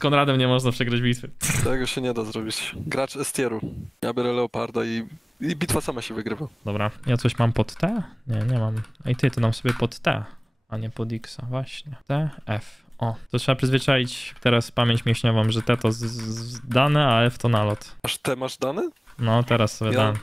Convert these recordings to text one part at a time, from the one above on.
Konradem nie można przegrać bitwy. Tego się nie da zrobić. Gracz Estieru. Ja biorę Leoparda i, i bitwa sama się wygrywa. Dobra, ja coś mam pod T? Nie, nie mam. Ej ty, to dam sobie pod T, a nie pod X, właśnie. T, F. O, to trzeba przyzwyczaić teraz pamięć mięśniową, że T to z, z dane, a F to nalot. Aż te masz dane? No, teraz sobie Ja- dam.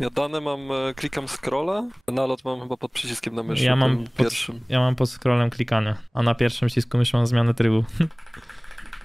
Ja dane mam, e, klikam scrolla, nalot mam chyba pod przyciskiem na myszy. Ja mam pod- pierwszym. Ja mam pod scrollem klikanie, a na pierwszym ścisku myszy mam zmianę trybu.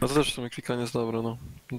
No to też w sumie klikanie jest dobre, no.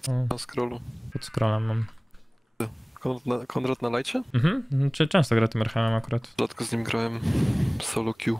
O, Na scrollu. pod scrollem mam. Konrad na, Konrad na lajcie? Mhm, czy często gra tym Erchemem akurat? Rzadko z nim grałem. Solo Q.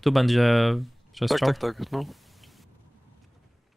Tu będzie Tak, przestrzał? tak, tak, no.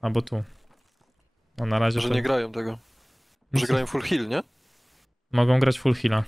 Albo tu. No na razie Że to... nie grają tego. Że grają full heal, nie? Mogą grać full heala.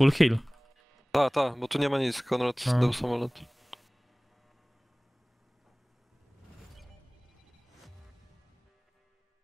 Full heal. Ta, ta, bo tu nie ma nic. Konrad No. dał samolot.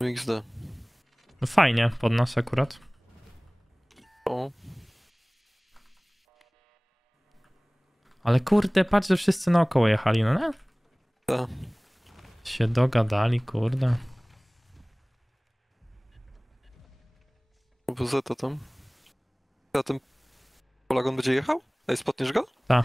XD. No Fajnie, pod nas akurat. O, Ale kurde, patrz, że wszyscy naokoło jechali, no nie? ta. Się dogadali, kurde. WZ tam. A ten Polagon będzie jechał? Ej, spotniesz go? Ta.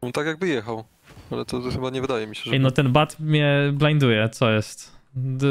On tak jakby jechał. Ale to, to chyba nie wydaje mi się, że... Ej, no ten bat mnie blinduje, co jest? D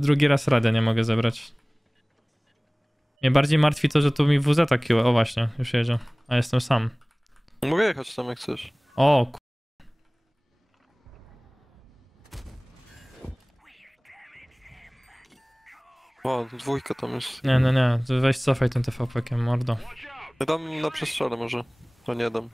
drugi raz radę nie mogę zebrać. Mnie bardziej martwi to, że tu mi WZ taki, o właśnie, już jedzie. A jestem sam. Mogę jechać tam jak chcesz. O, ku- O, dwójka tam jest. nie, nie, nie, weź cofaj tym TVP-kiem, mordo. Ja dam na przestrzale może. A nie dam.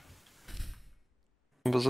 BZ?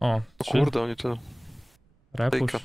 O, O trzy, kurde, oni to... repusz. Fejka.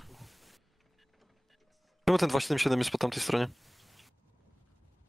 Czemu ten 277 jest po tamtej stronie?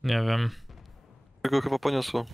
Nie wiem. Tego chyba poniosło.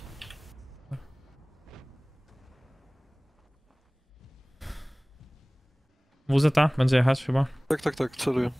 WZ będzie jechać chyba. Tak, tak, tak, celuję.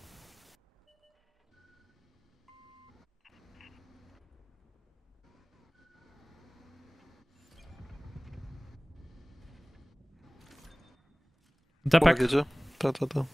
Depek, Polak jedzie? Ta, ta, ta.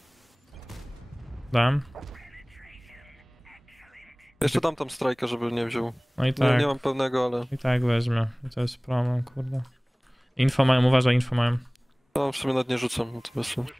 dałem. Jeszcze dam tam strajka, żeby nie wziął. No i Nie, tak, nie mam pełnego, ale... i tak weźmie. I to jest problem, kurde. Info mają, uważaj, info mają. No, w sumie nad nie rzucam, no to bez sensu.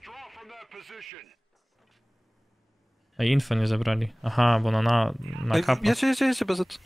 Ej, info nie zebrali. Aha, bo na, na Ej, kapa. jedzie, jedzie, jedzie, BZ.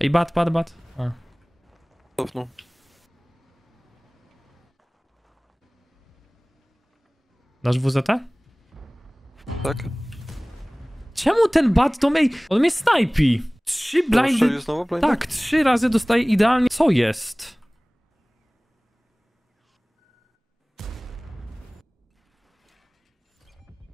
Ej, bat, bat, bat. A. Cofnął. Dasz WZ? Tak? Czemu ten bat to mej... On mnie snajpi! Trzy blindy... Tak, trzy razy dostaje idealnie. Co jest?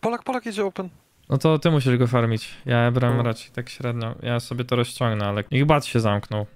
Polak, Polak jedzie open. No to ty musisz go farmić. Ja brałem No. raczej tak średnio. Ja sobie to rozciągnę, ale ich bat się zamknął.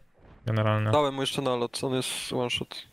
Generalnie. Dałem mu jeszcze nalot, on jest one shot.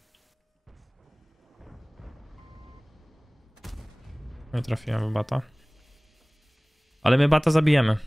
Nie trafiłem w bata. Ale my bata zabijemy.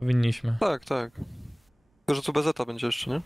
Powinniśmy. Tak, tak. Tylko, że tu BZ będzie jeszcze, nie?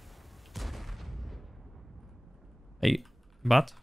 Ej, bat?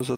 BZ.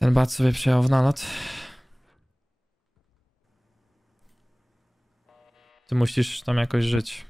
Ten bat sobie przyjechał w nalot. Ty musisz tam jakoś żyć.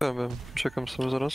Ja wiem, czekam sobie zaraz.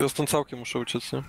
Ja stąd całkiem muszę uciec, nie?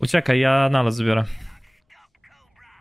Uciekaj, ja nalot zbiorę.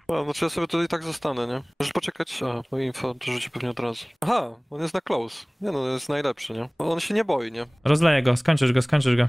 A, znaczy ja sobie tutaj tak zostanę, nie? Możesz poczekać, a, no info dorzuci pewnie od razu. Aha, on jest na close. Nie no, jest najlepszy, nie? On się nie boi, nie? Rozleję go, skończysz go, skończysz go.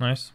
Nice.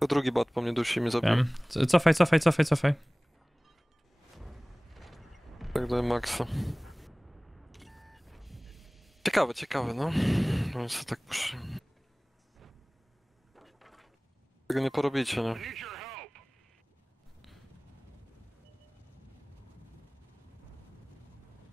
To drugi bat po mnie dusi i mnie zabił. Wiem. Cofaj, cofaj, cofaj, cofaj. Tak do maksa. Ciekawe, ciekawe, no. No co tak puszy. Tego nie porobicie, no.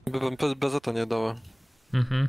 By wam bez- bezeta nie dała. Mhm.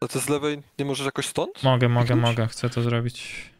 A ty z lewej nie możesz jakoś stąd? Mogę, mogę, mogę. Chcę to zrobić.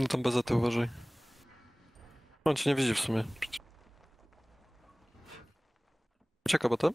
No tam bezetę uważaj. On cię nie widzi w sumie. Ucieka potem?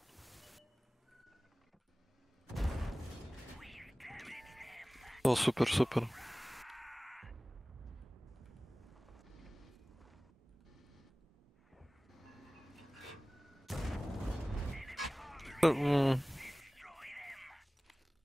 O, super, super.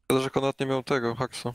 Szkoda, że Konrad nie miał tego, haksa.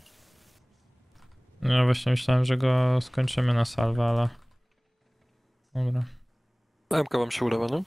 Ja właśnie myślałem, że go skończymy na salwę, ale... Dobra. MK wam się ulewa, no?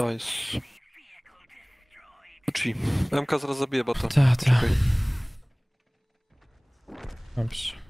Nice. Uchi. MK zaraz zabije bata. Ta, ta. Czekaj. Dobrze.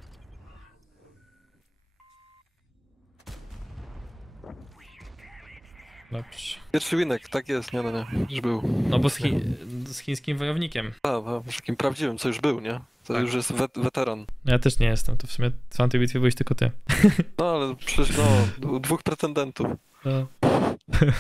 Dobrze. Pierwszy winek, tak jest, nie no nie, już był. No bo z, chi z chińskim wojownikiem. A, już takim prawdziwym, co już był, nie? To Tak. już jest wet weteran. Ja też nie jestem, to w sumie w tamtej bitwie byłeś tylko ty. No ale przecież no, dwóch pretendentów. No.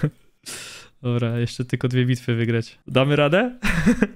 Dobra, jeszcze tylko dwie bitwy wygrać. Damy radę?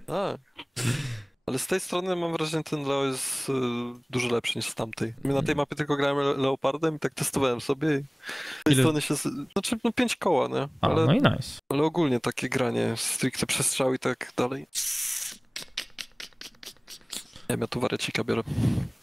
A. Ale z tej strony mam wrażenie, że ten Leo jest y, dużo lepszy niż z tamtej. My na tej mapie tylko grałem le Leopardem i tak testowałem sobie i z tej Ile- strony się... z- Znaczy, no pięć koła, nie? A, Ale, no i nice. ale ogólnie takie granie, stricte przestrzał i tak dalej. Nie wiem, ja tu warecika biorę.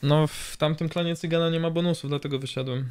No, w tamtym klanie cygana nie ma bonusów, dlatego wyszedłem.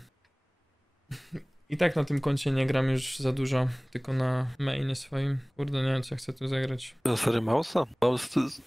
I tak na tym koncie nie gram już za dużo, tylko na mainie swoim. Kurde, nie wiem, co ja chcę tu zagrać. Na serię Mausa? Maus to jest...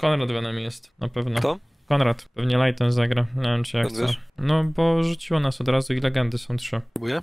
Konrad Venom jest, na pewno. Kto? Konrad, pewnie Lightem zagra. Nie wiem, czy ja chcę. wiesz? No, bo rzuciło nas od razu i legendy są trzy. Próbuję?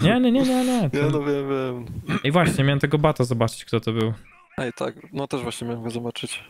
Nie, nie, nie, nie, nie. To... no wiem, wiem. I właśnie, miałem tego bata zobaczyć, kto to był. Ej, tak, no też właśnie miałem go zobaczyć.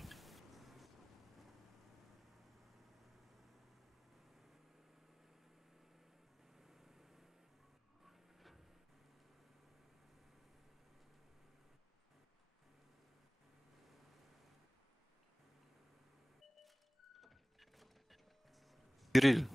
Grill.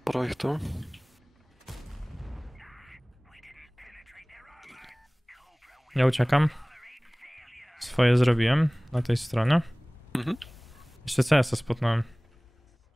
Sporo ich tu. Ja uciekam. Swoje zrobiłem na tej stronie. Mhm. Jeszcze CS-a spotnąłem.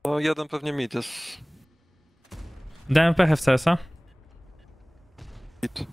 No jeden pewnie mid jest Dałem pechę w CS-a. mid.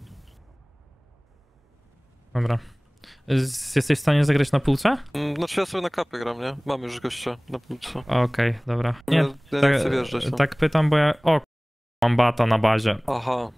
Dobra. Z, jesteś w stanie zagrać na półce? Mm, Znaczy ja sobie na kapy gram, nie? Mam już gościa na półce. Okej, dobra. Nie, ja, ja nie chcę wjeżdżać. tak, no. tak pytam, bo ja... O, mam bata na bazie. Aha.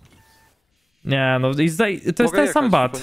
Nie, no i zdaj, to jest Mogę ten sam bat.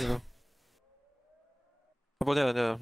No bo nie, nie.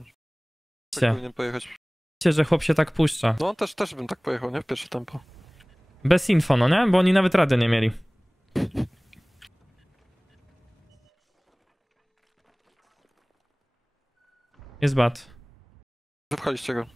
Tak powinien pojechać. Że chłop się tak puszcza. No on też, też bym tak pojechał, nie? W pierwsze tempo. Bez info, no nie? Bo oni nawet rady nie mieli. Jest bat. Wypchaliście go.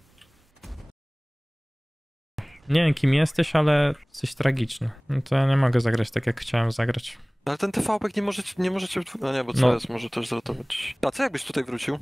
Nie wiem kim jesteś, ale jesteś tragiczny. No to ja nie mogę zagrać tak jak chciałem zagrać. No Ale ten TVP nie możecie, nie możecie... No nie, bo No. CS może też zrotować. A co jakbyś tutaj wrócił?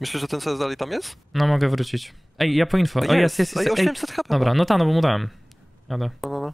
Myślisz, że ten CS dalej tam jest? No mogę wrócić. Ej, ja po info. A O, jest, jest, jest. Ej, 800 HP. dobra, no ta, no bo mu dałem. Jadę. No, no, no.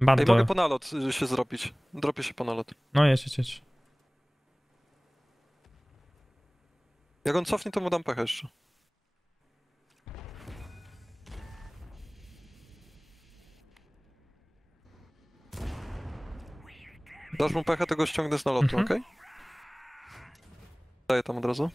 Bat Ej, mogę po nalot y, się zrobić. Dropię się po nalot. No jedź, jedź, jedź. Jak on cofnie, to mu dam pechę jeszcze. Dasz mu pechę, to go ściągnę z nalotu, Mhm. okej? Daję tam od razu.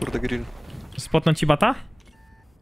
Kurde grill. Spotnąć ci bata?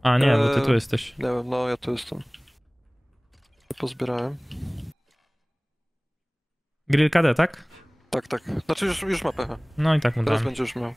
A nie, bo ty tu Eee. jesteś. Nie wiem, no ja tu jestem. Pozbierałem. Grill KD, tak? Tak, tak. Znaczy już, już ma pechę. No i tak mu Teraz dałem. będzie już miał.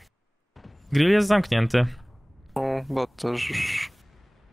Grill jest zamknięty. O, bo też już...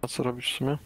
A co robić w sumie?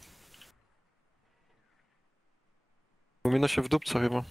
Umina się w dupce chyba.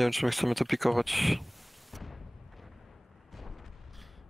Nie wiem, czy my chcemy to pikować.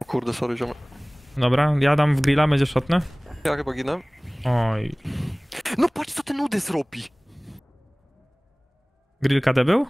O kurde, sorry, ziomek. Dobra, ja dam w grilla, będzie shotny? Ja chyba ginę. Oj. No patrz, co ten Udys robi! Grill KD był?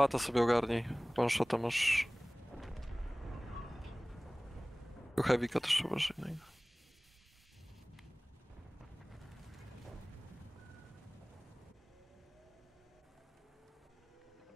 Bata sobie ogarnij. One masz. Tu Heavy'ka też niego.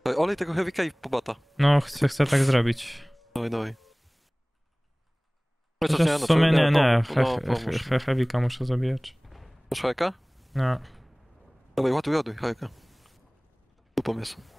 Oj, Olej tego Heavy'ka i pobata. No, chcę, chcę tak zrobić. Dawaj, dawaj. Chociaż Chociaż nie, w no sumie nie, nie. No, Heavy'ka muszę zabijać. Masz hajka? No. Dawaj, ładuj, ładuj, hajka. Tu pomysł.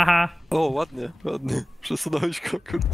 Haha! O, ładnie, ładnie. Przesunąłeś go, kurde.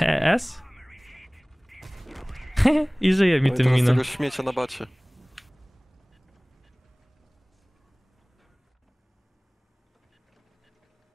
ES? I żyje mi No tym minem. tego śmiecia na bacie.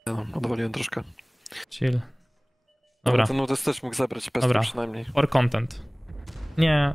Ja, odwaliłem troszkę. Chill. Dobra. Dobra, Ten Nudes też mógł zebrać pestę Dobra. przynajmniej. or content. Nie.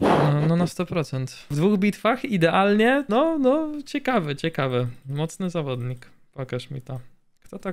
No, no na 100%. W dwóch bitwach idealnie, no, no, ciekawe, ciekawe. Mocny zawodnik. Pokaż mi to. Kto to?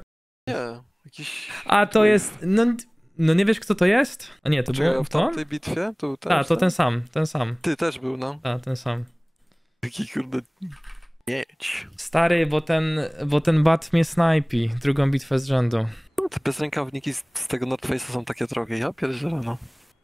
Nie, jakiś... A, to jest, no, no nie wiesz kto to jest? A nie, to Czekaj, było w to? tamtej bitwie? Tu też, A, to tak? ten sam, ten sam. Ty też był, no. A, ten sam. Taki kurde... Mieć. Stary, bo ten, bo ten bat mnie snajpi. Drugą bitwę z rzędu. No, te bezrękawniki z, z tego North Face'a są takie drogie, ja pierdzielę, no.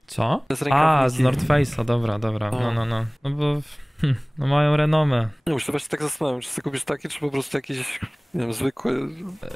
Co? A, z North Face'a, dobra, dobra. No, O. no, no. No bo, hm, no mają renomę. Nie muszę właśnie tak zastanawiam, czy chcę kupić takie, czy po prostu jakieś, nie wiem, zwykłe...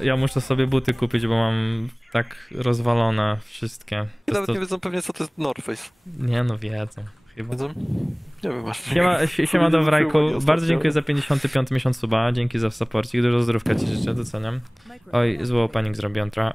Ja muszę sobie buty kupić, bo mam tak rozwalone wszystkie. I nawet to... nie wiedzą pewnie, co to jest North Face. Nie no, wiedzą. Chyba. Wiedzą? Nie wiem właśnie. Siema, sie- siema zwróciłem uwagi bardzo dziękuję za 55 miesiąc suba, dzięki za supporcik, dużo zdrówka ci życzę, doceniam. Oj, zło panik zrobiłem trochę.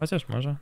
Chociaż może.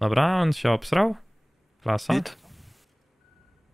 Dobra, on się obsrał. Klasa. Hit.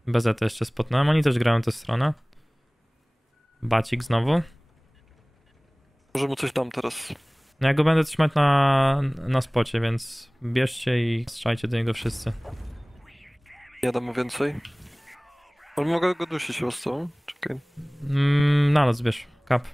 BZ jeszcze spotnąłem, oni też grają tę stronę. Bacik znowu. Może mu coś dam teraz. No ja go będę trzymać na, na spocie, więc bierzcie i strzelajcie do niego wszyscy. Nie dam mu więcej. Ale mogę go dusić tobą. Czekaj. Mm, na noc bierz, kap.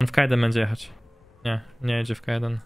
On w K1 będzie jechać. Nie, nie jedzie w K1.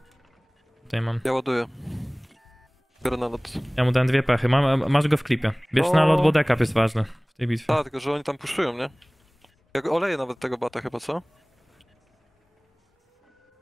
Tutaj mam. Ja ładuję. Na lot. Ja mu dałem dwie pechy, mam, masz go w klipie. Bierz na O. lot, bo dekap jest ważny w tej bitwie. A, tylko że oni tam puszują, nie? Ja go oleję nawet tego bata chyba, co?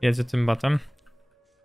Jedzie tym batem.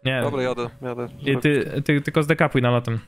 Nie, Dobra, jadę, jadę. i ty, ty tylko zdekapuj na lotem,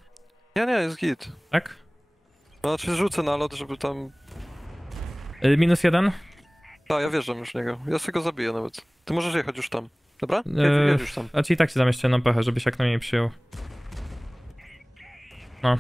Nie, nie, jest git. tak? No, znaczy rzucę na lot, żeby tam... Y, minus jeden. A, ja wjeżdżam już w niego. Ja sobie go zabiję nawet. Ty możesz jechać już tam. Dobra? Jedź, Eee, jedź już tam. A ci i tak ci zamieściłem na pechę, żebyś jak najmniej przyjął. No.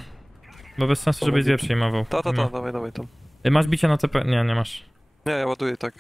Bo bez sensu, żebyś dwie przyjmował. Ta, ta, ta, No. dawaj, dawaj tam. Y, Masz bicie na TP? Nie, nie masz. Nie, ja ładuję tak.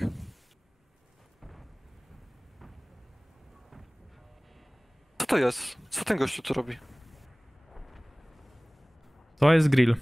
Co to jest? Co ten gościu tu robi? To jest grill.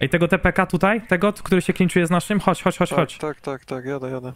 Ej, tego TPK tutaj? Tego, który się klinczuje z naszym? Chodź, chodź, chodź, Tak, chodź. tak, tak, tak, jadę, jadę.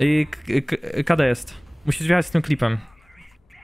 I KD jest. Musisz wjechać z tym klipem.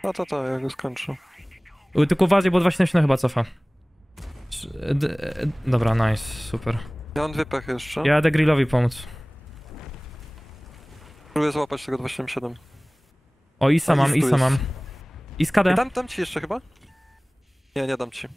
No to ta, ja go skończę. Tylko uważaj, bo 277 chyba cofa. Dobra, nice, super. Ja mam dwie pechy jeszcze. Ja jadę grillowi pomóc. Próbuję złapać tego 277. O, Isa A, mam, Isa jest. mam. I skadę. Dam, dam ci jeszcze chyba? Nie, nie dam ci.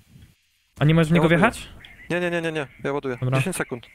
A nie możesz w Ja niego wjechać? Nie, nie, nie, nie, nie. Ja ładuję. Dobra. 10 sekund.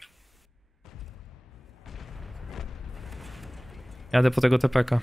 Jadę po tego TPK.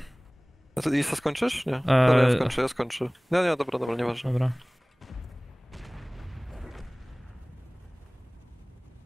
A ty Isa skończysz? Nie. Eee. Dobra, ja skończę, ja skończę. Nie, nie, dobra, dobra, nieważne. Dobra.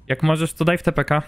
Jak możesz, to daj w TPK.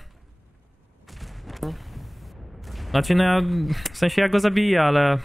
Znaczy, no ja, w sensie ja go zabiję, ale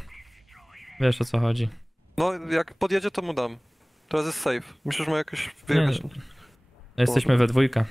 wiesz o co chodzi. No, jak podjedzie, to mu dam. Teraz jest safe. Musisz mu jakoś wyjechać. jesteśmy we dwójkę.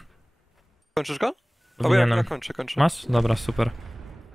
Kończysz go? Albo ja, ja kończę, kończę. Masz? Dobra, super.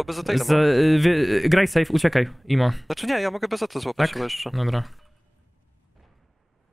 Bez ile Z, y, wie, graj safe, uciekaj, Imo. Znaczy nie, ja mogę bez złapać Tak? jeszcze. Dobra.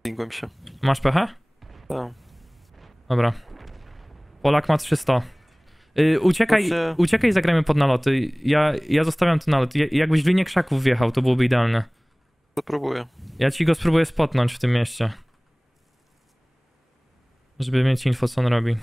Dingłem się. Masz PH? Tak. Dobra. Polak ma 300. Y, uciekaj, Właśnie- uciekaj i zagrajmy pod naloty. Ja, ja zostawiam tu nalot. Ja- Jakbyś w linię krzaków wjechał, to byłoby idealne. Zapróbuję. Ja ci go spróbuję spotnąć w tym mieście. Żeby mieć info, co on robi.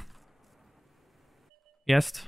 Jest?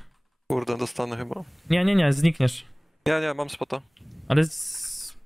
Kurde, dostanę chyba. Nie, nie, nie, znikniesz. Nie, nie, mam spota. Ale z...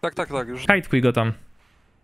Tak, tak, tak, już. kajtkuj go tam.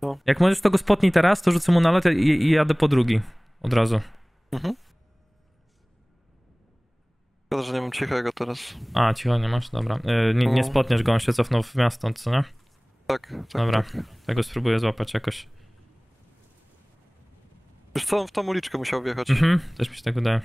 No. Jak możesz to go spotnij teraz, to rzucę mu nalot i, i jadę po drugi. Od razu. Mhm. Szkoda, że nie mam cichego teraz. A, cicho, nie masz? Dobra. Y, nie, nie No. spotniesz go, on się cofnął w miasto, co nie? Tak, tak. Dobra. Tak. Tego spróbuję złapać jakoś. Wiesz co, on w tą uliczkę musiał wjechać. Mhm, też mi się tak wydaje.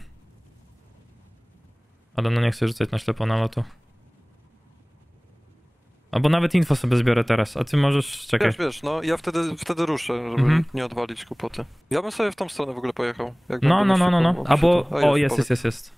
Ale no nie chcę rzucać na ślepo nalotu. Albo nawet info sobie zbiorę teraz, a ty możesz... Czekaj. Wiesz, wiesz, no ja wtedy, wtedy ruszę, żeby Mhm. nie odwalić kłopoty. Ja bym sobie w tą stronę w ogóle pojechał. No, no, no, no, no. Albo... A, O, jest, jest, jest, jest.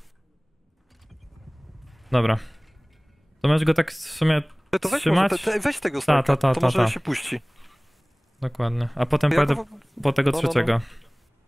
Dobra. To możesz go tak w sumie... To weź, trzymać? może, te, te, weź tego snajpa, ta, ta, to ta, może ta. się puści. Dokładnie. A potem Ja pojadę po tego no, no, no.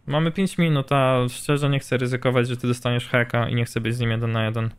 Mamy 5 minut, a szczerze nie chcę ryzykować, że ty dostaniesz heka i nie chcę być z nim jeden na jeden.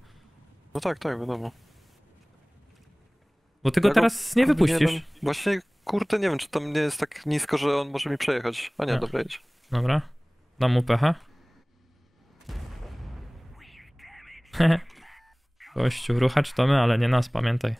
No tak, tak, wiadomo. Bo ty go Ja go teraz nie wypuścisz. Powinienem- Właśnie, kurde, nie wiem, czy tam nie jest tak nisko, że on może mi przejechać. A nie, Nie. dobra, jedź. Dobra. Dam mu pH. Gościu, ruchacz to my, ale nie nas, pamiętaj.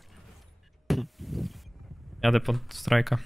Jadę pod strajka.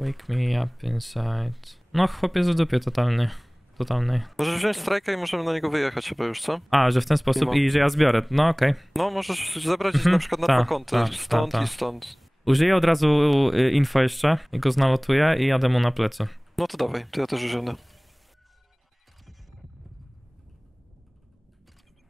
Wake me up inside. No, chłopiec w dupie totalny. Totalnej. Możesz wziąć strajka i możemy na niego wyjechać chyba już, co? A, że w ten sposób Mimo. i że ja zbiorę. No okej. No, możesz zebrać Mhm, na przykład na ta, dwa kąty. ta, stąd ta, i stąd. Użyję od razu y, info jeszcze i go znalotuję i jadę mu na plecy. No to dawaj, to ja też użyję.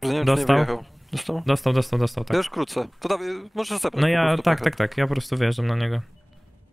Wiem, Dostał? Dostał? Dostał, dostał, dostał, Ja tak. już krócę. To dawaj, możesz zebrać No ja, tak, tak, tak, ja po prostu wjeżdżam na niego.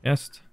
Jest.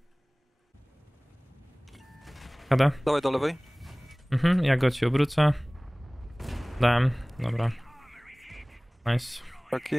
KD. Dawaj do lewej. Mhm, ja go ci obrócę. Dałem, dobra. Nice, Taki.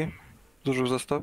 Zużył zestaw.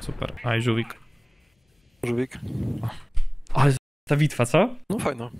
super. Aj, żółwik. Żółwik. Ale ta bitwa, co? No fajno.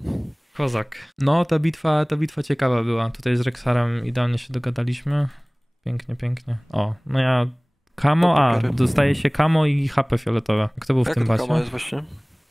Kozak. No, ta bitwa, ta bitwa ciekawa była. Tutaj z Rexarem idealnie się dogadaliśmy. Pięknie, pięknie. O, no ja... Kamo, a, dostaje się kamo i HP fioletowe. Kto był w Jak tym to kama bacie? jest właśnie?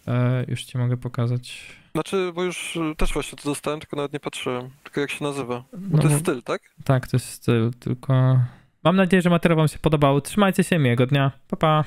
E, już ci mogę pokazać. Znaczy, bo już y, też właśnie to dostałem, tylko nawet nie patrzyłem. Tylko jak się nazywa. No, to jest bo- styl, tak? Tak, to jest styl, tylko... Mam nadzieję, że materiał wam się podobał. Trzymajcie się, miłego dnia. Pa, pa.